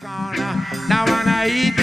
Now wanna eat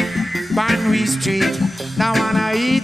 Banwy Street. Now wanna eat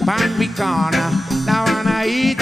Banwy Corner. Now wanna eat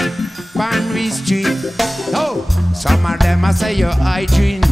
Banwy Street. Oh, some of them I say you're hygiene,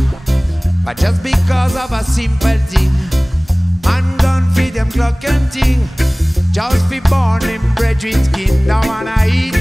but just because of a simple thing, man gun feed them clock and thing. Just be born in bread with skin. Now wanna eat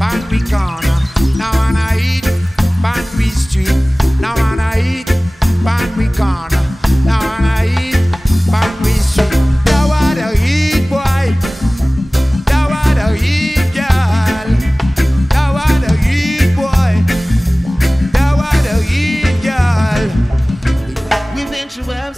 Banwy Corner. Now wanna eat Banwy Street. Now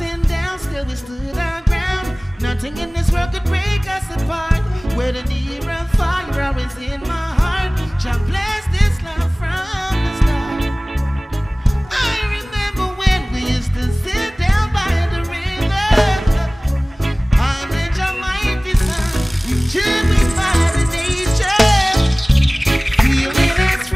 and downs, still we stood our ground. Nothing in this world could break us apart. Where the near and far,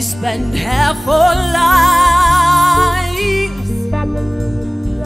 We spend half our lives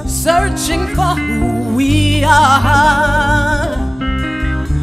searching for who we are.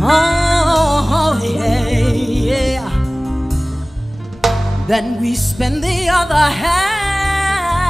Oh, yeah, yeah. Then we spend the other half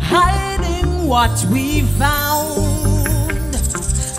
hiding what we found.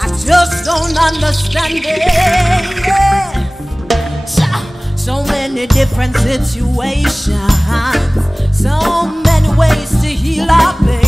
I just don't understand it. Cha- So many different situations, so many ways to heal our pain.